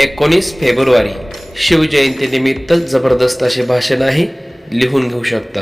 एकोणीस फेब्रुवारी शिवजयंतीनिमित्त जबरदस्त असे भाषण आहे लिहून घेऊ शकता.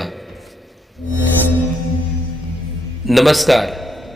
नमस्कार.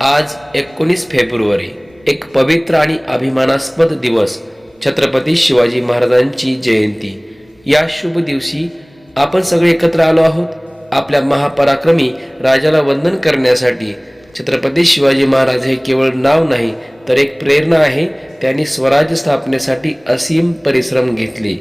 आज एकोणीस फेब्रुवारी एक पवित्र आणि अभिमानास्पद दिवस छत्रपती शिवाजी महाराजांची जयंती. या शुभ दिवशी आपण सगळे एकत्र आलो आहोत. आपल्या महापराक्रमी राजाला वंदन करण्यासाठी छत्रपती शिवाजी महाराज हे केवळ नाव नाही तर एक प्रेरणा आहे त्यांनी स्वराज्य स्थापनेसाठी असीम परिश्रम घेतले.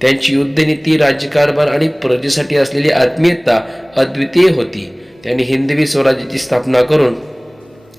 त्यांची युद्धनीती राज्यकारभार आणि प्रजेसाठी असलेली आत्मीयता अद्वितीय होती. त्यांनी हिंदवी स्वराज्याची स्थापना करून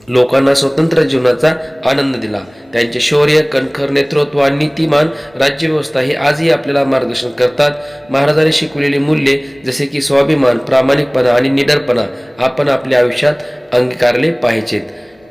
लोकांना स्वतंत्र जीवनाचा आनंद दिला. त्यांचे शौर्य कणखर नेतृत्व आणि नीतिमान राज्यव्यवस्था हे आजही आपल्याला मार्गदर्शन करतात. महाराजांनी शिकवलेली मूल्ये जसे की स्वाभिमान प्रामाणिकपणा आणि निडरपणा आपण आपल्या आयुष्यात अंगीकारले पाहिजेत.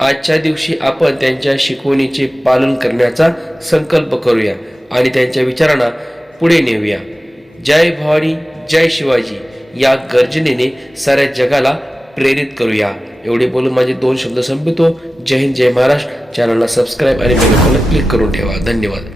आजच्या दिवशी आपण त्यांच्या शिकवणीचे पालन करण्याचा संकल्प करूया आणि त्यांच्या विचारांना पुढे नेऊया. जय भवानी जय शिवाजी या गर्जनेने साऱ्या जगाला प्रेरित करूया. एवढे बोलून माझे दोन शब्द संपतो. जय हिंद जय महाराष्ट्र. चॅनलला सबस्क्राईब आणि बेल क्लिक करून ठेवा. धन्यवाद.